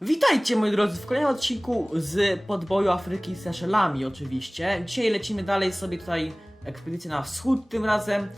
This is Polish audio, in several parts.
Witajcie moi drodzy w kolejnym odcinku z podboju Afryki z Seszelami oczywiście. Dzisiaj lecimy dalej sobie tutaj ekspedycję na wschód tym razem.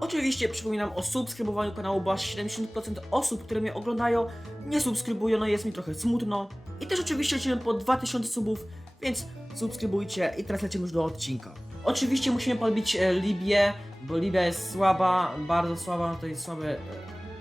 Oczywiście przypominam o subskrybowaniu kanału, bo aż 70% osób, które mnie oglądają nie subskrybują, no jest mi trochę smutno. I też oczywiście lecimy po 2000 subów, więc subskrybujcie i teraz lecimy już do odcinka. Oczywiście musimy podbić e, Libię, bo Libia jest słaba, bardzo słaba, to jest słabe e,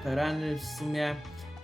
tereny w sumie.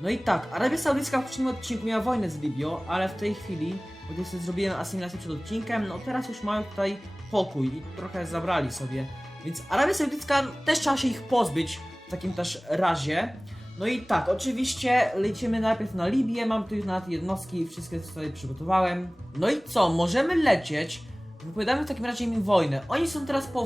No i tak, Arabia Saudyjska w poprzednim odcinku miała wojnę z Libią, ale w tej chwili, bo tutaj sobie zrobiłem asymilację przed odcinkiem, no teraz już mają tutaj pokój i trochę zabrali sobie. Więc Arabia Saudyjska też trzeba się ich pozbyć w takim też razie. No i tak, oczywiście lecimy najpierw na Libię, mam tu już nawet jednostki, wszystkie sobie przygotowałem. No i co, możemy lecieć. Wypowiadamy w takim razie im wojnę. Oni są teraz po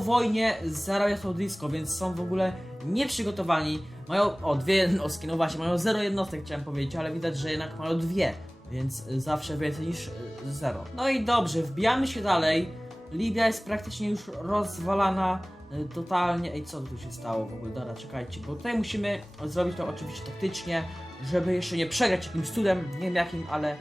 wojnie z Arabią Saudyjską, więc są w ogóle nieprzygotowani. Mają, o, dwie jednostki, no właśnie, mają zero jednostek chciałem powiedzieć, ale widać, że jednak mają dwie, więc y, zawsze więcej niż y, zero. No i dobrze, wbijamy się dalej. Libia jest praktycznie już rozwalana y, totalnie. Ej, co tu się stało w ogóle? Dobra, czekajcie, bo tutaj musimy zrobić to oczywiście taktycznie, żeby jeszcze nie przegrać jakimś cudem, nie wiem jakim, ale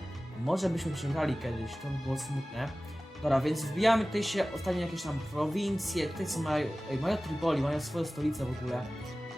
może byśmy przegrali kiedyś, to by było smutne. Dobra, więc wbijamy tutaj się ostatnie jakieś tam prowincje, tutaj są mają, ej, mają Tripoli, mają swoją stolicę w ogóle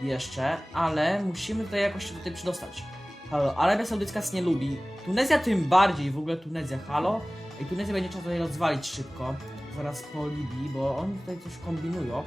jeszcze, ale musimy tutaj jakoś się tutaj przydostać. Halo, Arabia Saudyjska nas nie lubi, Tunezja tym bardziej, w ogóle Tunezja, halo? I Tunezja będzie trzeba tutaj rozwalić szybko, zaraz po Libii, bo oni tutaj coś kombinują.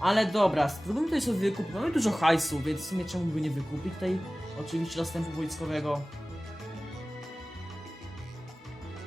Ale dobra, spróbujmy tutaj sobie wykupić, mamy dużo hajsu, więc w sumie czemu by nie wykupić tutaj oczywiście dostępu wojskowego.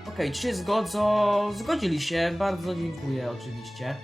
Okej, czy się zgodzą? Zgodzili się, bardzo dziękuję oczywiście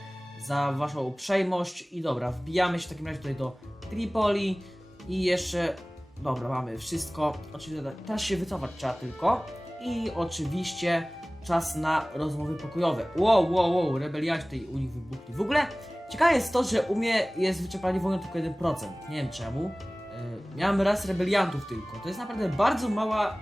za waszą uprzejmość. I dobra, wbijamy się w takim razie tutaj do Tripoli. I jeszcze, dobra, mamy wszystko, oczywiście te- teraz się wycofać trzeba tylko. I oczywiście czas na rozmowy pokojowe. Wow, wow, wow, rebelianci tutaj u nich wybuchli. W ogóle ciekawe jest to, że u mnie jest wyczerpanie wojny tylko 1%, nie wiem czemu. Yy, miałem raz rebeliantów tylko, to jest naprawdę bardzo mała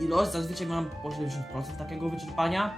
ilość, zazwyczaj mam po 70% takiego wyczerpania,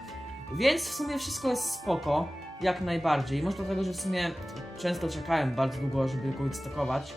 więc w sumie wszystko jest spoko, jak najbardziej. Może dlatego, że w sumie często czekałem bardzo długo, żeby kogoś stakować.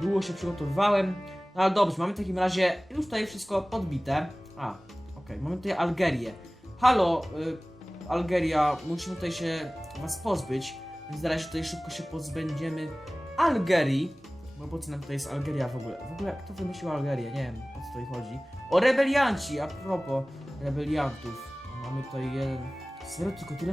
Długo się przygotowywałem, no ale dobrze, mamy w takim razie już tutaj wszystko podbite. A, okej, mamy tutaj Algerię. Halo, y, Algeria, musimy tutaj się was pozbyć, więc zaraz tutaj szybko się pozbędziemy Algerii. Bo po co nam tutaj jest Algeria w ogóle? W ogóle kto wymyślił Algerię? Nie wiem o co tutaj chodzi. O rebelianci! A propos rebeliantów. Mamy tutaj jeden. Serio, tylko tyle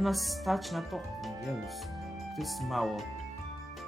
nas stać na to? Jezus, to jest mało.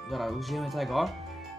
Dobra, użyjemy tego.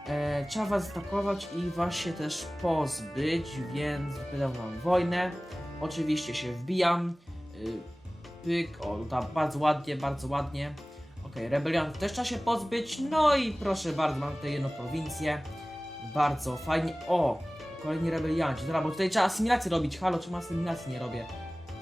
E, trzeba was atakować i was się też pozbyć, więc wydam wam wojnę. Oczywiście się wbijam. Y, pyk, o, tam bardzo ładnie, bardzo ładnie. Okej, rebeliantów też trzeba się pozbyć. No i proszę bardzo, mam tutaj jedną prowincję. Bardzo fajnie. O, kolejni rebelianci. Dobra, bo tutaj trzeba asymilację robić. Halo, czemu asymilacji nie robię?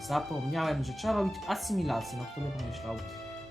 Zapomniałem, że trzeba robić asymilację. No kto by pomyślał?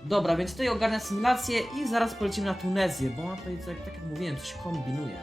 Dobra, więc tutaj ogarnę asymilację i zaraz polecimy na Tunezję, bo ona tutaj, tak, tak jak mówiłem, coś kombinuje.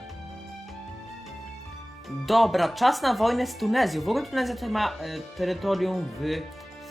Dobra, czas na wojnę z Tunezją. W ogóle Tunezja tutaj ma e, terytorium w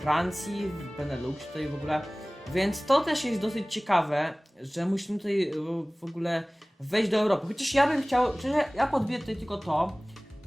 Francji, w Beneluxie tutaj w ogóle. Więc to też jest dosyć ciekawe, że musimy tutaj e, w ogóle wejść do Europy. Chociaż ja bym chciał, szczerze, ja podbiję tutaj tylko to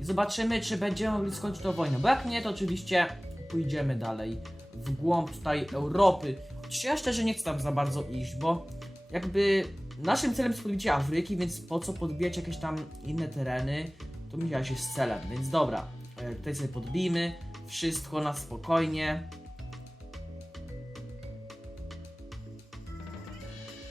i zobaczymy, czy będziemy mogli skończyć tę wojnę. Bo jak nie, to oczywiście pójdziemy dalej w głąb tutaj Europy. Chociaż ja szczerze nie chcę tam za bardzo iść, bo jakby naszym celem jest podbicie Afryki, więc po co podbijać jakieś tam inne tereny, to mija się z celem. Więc dobra, e, tutaj sobie podbijmy wszystko na spokojnie.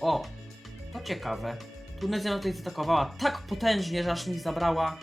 O, to ciekawe. Tunezja tutaj zaatakowała tak potężnie, że aż mi zabrała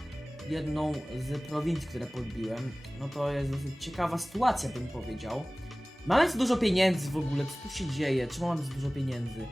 jedną z prowincji, które podbiłem. No to jest dosyć ciekawa sytuacja, bym powiedział. Mamy za dużo pieniędzy w ogóle, co tu się dzieje? Czemu mamy za dużo pieniędzy?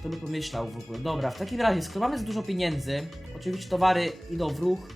Kto by pomyślał w ogóle? Dobra, w takim razie, skoro mamy dużo pieniędzy, oczywiście towary idą w ruch,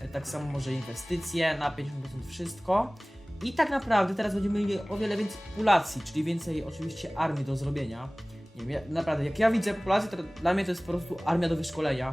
e, tak samo może inwestycje, na 50% wszystko. I tak naprawdę teraz będziemy mieli o wiele więcej populacji, czyli więcej oczywiście armii do zrobienia. Nie wiem, ja, naprawdę, jak ja widzę populację, to dla mnie to jest po prostu armia do wyszkolenia.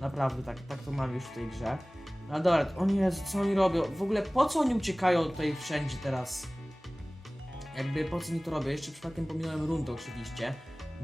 Naprawdę, tak, tak to mam już w tej grze. No dobra, oni, Jezu, co oni robią? W ogóle po co oni uciekają tutaj wszędzie teraz? Jakby po co oni to robią? Jeszcze przypadkiem pominąłem rundę oczywiście.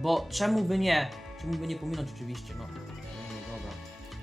Bo czemu by nie? Czemu by nie pominąć oczywiście? No, dobra.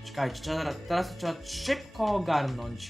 Czekajcie, trzeba, teraz trzeba szybko ogarnąć.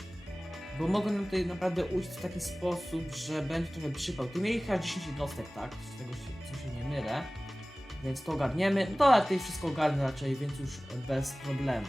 bo mogą nam tutaj naprawdę ujść w taki sposób, że będzie trochę przypał. Tu mieli chyba 10 jednostek, tak? Z tego się, co się nie mylę. Więc to ogarniemy. No ale tutaj wszystko ogarnę raczej, więc już bez problemu.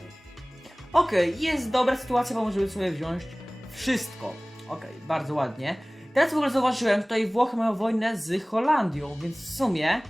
Okej, jest dobra sytuacja, bo możemy sobie wziąć wszystko. Okej, bardzo ładnie. Teraz w ogóle zauważyłem, tutaj Włochy mają wojnę z Holandią, więc w sumie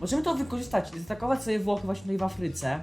możemy to wykorzystać, zaatakować sobie Włochy właśnie tutaj w Afryce.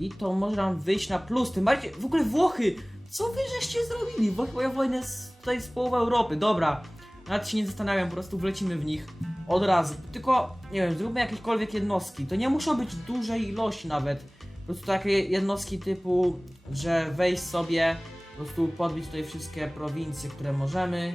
I to może nam wyjść na plus. Tym bardziej, w ogóle Włochy, co wy żeście zrobili? Włochy mają wojnę z, tutaj z połową Europy, dobra. Nawet się nie zastanawiam, po prostu wlecimy w nich od razu. Tylko, nie wiem, zróbmy jakiekolwiek jednostki. To nie muszą być dużej ilości nawet. Po prostu takie jednostki typu, że wejść sobie, po prostu podbić tutaj wszystkie prowincje, które możemy.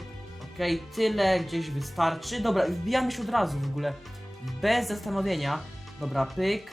Okej, tyle gdzieś wystarczy. Dobra, wbijamy się od razu w ogóle. Bez zastanowienia. Dobra, pyk.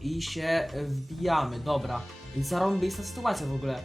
I się wbijamy, dobra. I zarąbista sytuacja w ogóle.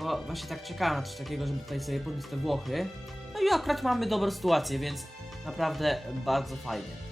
Bo właśnie tak czekałem na coś takiego, żeby tutaj sobie podbić te Włochy. No i akurat mamy dobrą sytuację, więc naprawdę bardzo fajnie.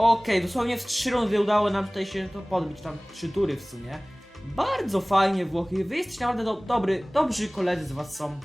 Okej, dosłownie w trzy rundy udało nam tutaj się to podbić, tam trzy tury w sumie. Bardzo fajnie Włochy, wy jesteście naprawdę do, dobry, dobrzy koledzy z was są.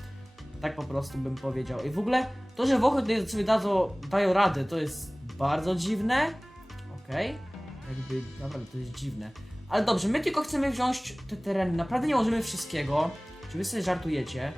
Tak po prostu bym powiedział. I w ogóle to, że Włochy tutaj sobie dadzą, dają radę, to jest bardzo dziwne. Okej, jakby naprawdę to jest dziwne. Ale dobrze, my tylko chcemy wziąć te tereny, naprawdę nie możemy wszystkiego. Czy wy sobie żartujecie?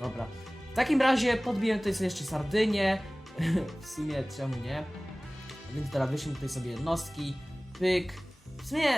Dobra. W takim razie podbiję tutaj sobie jeszcze Sardynię. w sumie czemu nie? Więc teraz weźmy tutaj sobie jednostki. Pyk. W sumie.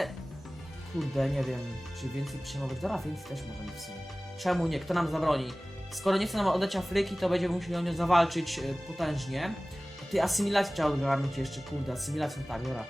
Kurde, nie wiem, czy więcej przyjmować. Dobra, więcej też możemy w sumie. Czemu nie? Kto nam zabroni? Skoro nie chce nam oddać Afryki, to będziemy musieli o nią zawalczyć e, potężnie. A ty asymilację trzeba ogarnąć jeszcze, kurde, asymilacją tak, dobra.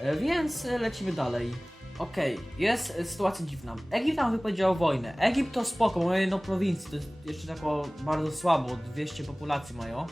E, więc e, lecimy dalej. Okej, jest e, sytuacja dziwna. Egipt nam wypowiedział wojnę. Egipt to spoko, mają jedną prowincję, to jest jeszcze tako bardzo słabo, 200 populacji mają.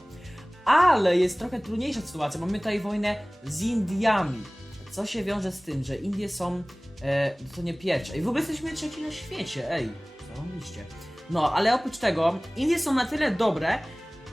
Ale jest trochę trudniejsza sytuacja, mamy tutaj wojnę z Indiami. Co się wiąże z tym, że Indie są e, to nie pierwsze. I w ogóle jesteśmy trzeci na świecie, ej, zarobiście. No, ale oprócz tego, Indie są na tyle dobre,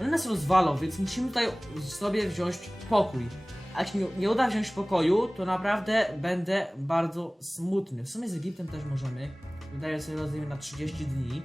one nas rozwalą, więc musimy tutaj sobie wziąć pokój. A jak nie, uda wziąć pokoju, to naprawdę będę bardzo smutny. W sumie z Egiptem też możemy. Wydaje sobie rozumiem na 30 dni.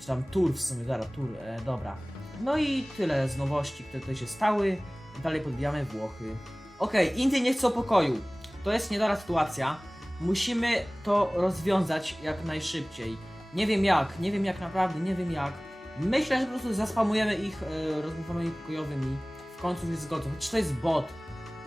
Czy tam tur w sumie, dobra, tur, e, dobra. No i tyle z nowości, które tutaj się stały. Dalej podbijamy Włochy. Okej, Indie nie chcą pokoju. To jest niedora sytuacja. Musimy to rozwiązać jak najszybciej. Nie wiem jak, nie wiem jak naprawdę, nie wiem jak. Myślę, że po prostu zaspamujemy ich e, rozmowami pokojowymi. W końcu się zgodzą. Chociaż to jest bot.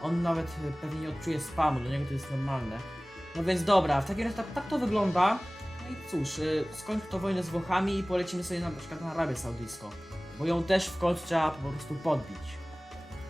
On nawet e, pewnie nie odczuje spamu, dla niego to jest normalne. No więc dobra, w takim razie tak, tak to wygląda. No i cóż, y, skończmy to wojnę z Włochami i polecimy sobie na przykład na Arabię Saudyjską. Bo ją też w końcu trzeba po prostu podbić.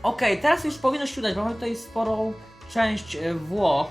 Okej, teraz już powinno się udać, bo mamy tutaj sporą część e, Włoch.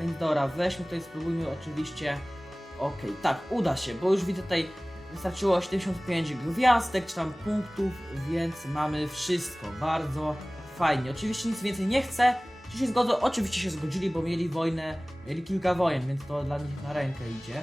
Więc dobra, weźmy tutaj, spróbujmy oczywiście. Okej, tak, uda się, bo już widzę tutaj wystarczyło 75 gwiazdek czy tam punktów, więc mamy wszystko. Bardzo fajnie. Oczywiście nic więcej nie chcę. Czy się zgodzą? Oczywiście się zgodzili, bo mieli wojnę, mieli kilka wojen, więc to dla nich na rękę idzie.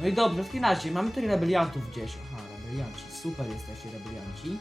No i dobrze, w takim razie mamy tutaj rebeliantów gdzieś. Aha, rebelianci, super jesteście rebelianci.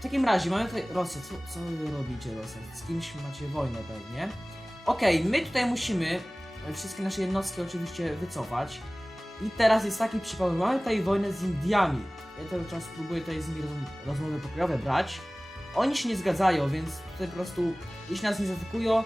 W takim razie mamy tutaj Rosję. Co, co wy robicie Rosja? Z kimś macie wojnę pewnie. Okej, my tutaj musimy wszystkie nasze jednostki oczywiście wycofać. I teraz jest taki przypadek, mamy tutaj wojnę z Indiami. Ja cały czas próbuję tutaj z nimi rozm- rozmowy pokojowe brać. Oni się nie zgadzają, więc tutaj po prostu, jeśli nas nie zaatakują,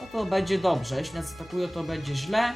no to będzie dobrze. Jeśli nas atakują, to będzie źle. E,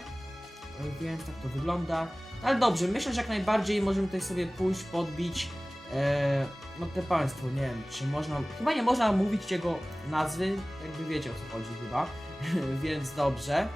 Więc tak to wygląda. Ale dobrze, myślę, że jak najbardziej możemy tutaj sobie pójść, podbić e, no te państwo, nie wiem, czy można, chyba nie można mówić jego nazwy, jakby wiecie o co chodzi chyba, więc dobrze.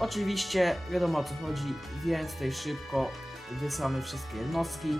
Oczywiście wiadomo o co chodzi, więc tutaj szybko wysyłamy wszystkie jednostki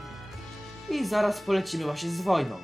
i zaraz polecimy właśnie z wojną.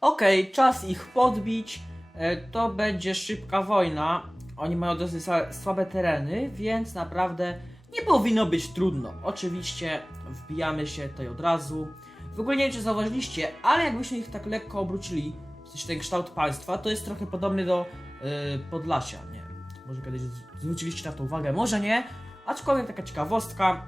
Okej, czas ich podbić. E, To będzie szybka wojna. Oni mają dosyć słabe tereny, więc naprawdę nie powinno być trudno. Oczywiście wbijamy się tutaj od razu. W ogóle nie wiem, czy zauważyliście, ale jakbyśmy ich tak lekko obrócili, w sensie ten kształt państwa, to jest trochę podobny do y, Podlasia, nie. Może kiedyś zwróciliście na to uwagę, może nie, aczkolwiek taka ciekawostka.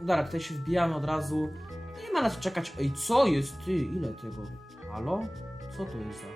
Dobra, tutaj się wbijamy od razu. Nie ma na co czekać. Ej, co jest? Ty, ile tego? Halo? Co to jest za...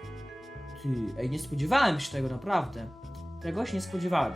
Ty, ej, nie spodziewałem się tego, naprawdę. Tego się nie spodziewałem.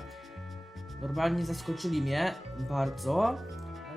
Normalnie zaskoczyli mnie bardzo.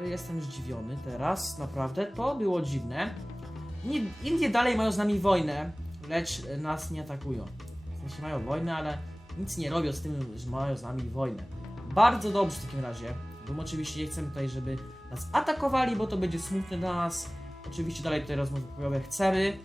jestem zdziwiony teraz, naprawdę. To było dziwne. Indie dalej mają z nami wojnę, lecz nas nie atakują. W sensie mają wojnę, ale nic nie robią z tym, że mają z nami wojnę. Bardzo dobrze w takim razie, bo oczywiście nie chcemy tutaj, żeby nas atakowali, bo to będzie smutne dla nas. Oczywiście dalej tutaj rozmowy pokojowe chcemy,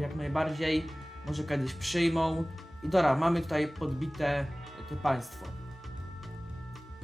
jak najbardziej. Może kiedyś przyjmą. I dobra, mamy tutaj podbite to państwo.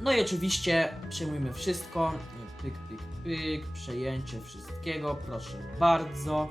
No i oczywiście przejmujemy wszystko. Pyk, pyk, pyk, przejęcie wszystkiego, proszę bardzo.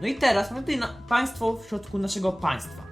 No i teraz mamy tutaj państwo w środku naszego państwa.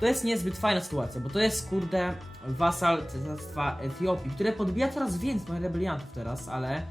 To jest niezbyt fajna sytuacja, bo to jest kurde wasal cesarstwa Etiopii, które podbija coraz więcej mamy rebeliantów teraz, ale...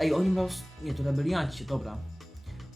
Ej, oni mają... Nie, to rebelianci, dobra.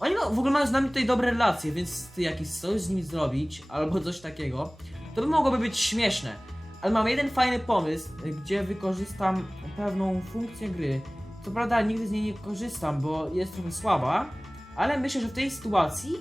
Oni ma, w ogóle mają z nami tutaj dobre relacje, więc ty jakiś sojusz z nimi zrobić, albo coś takiego, to by mogłoby być śmieszne. Ale mam jeden fajny pomysł, gdzie wykorzystam pewną funkcję gry. Co prawda nigdy z niej nie korzystam, bo jest trochę słaba, ale myślę, że w tej sytuacji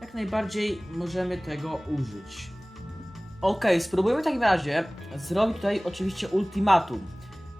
jak najbardziej możemy tego użyć. Okej, spróbujemy w takim razie zrobić tutaj oczywiście ultimatum.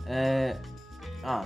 Eee, a.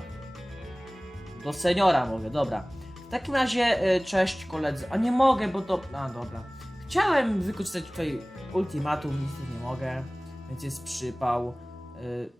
Do seniora mogę, dobra. W takim razie, e, cześć koledzy. A nie mogę, bo to. A dobra. Chciałem wykorzystać tutaj ultimatum, niestety nie mogę, więc jest przypał. Y,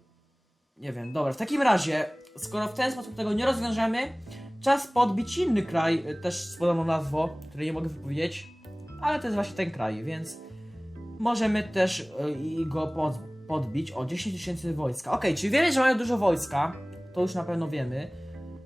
nie wiem, dobra. W takim razie, skoro w ten sposób tego nie rozwiążemy, czas podbić inny kraj, y, też z podobną nazwą, której nie mogę wypowiedzieć, ale to jest właśnie ten kraj, więc możemy też y, i go pod, podbić o 10 tysięcy wojska. Okej, czyli wiemy, że mają dużo wojska, to już na pewno wiemy,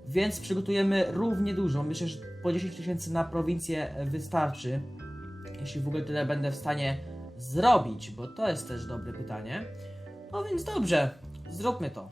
więc przygotujemy równie dużo. Myślę, że po 10 tysięcy na prowincję e, wystarczy, jeśli w ogóle tyle będę w stanie zrobić, bo to jest też dobre pytanie. No więc dobrze, zróbmy to.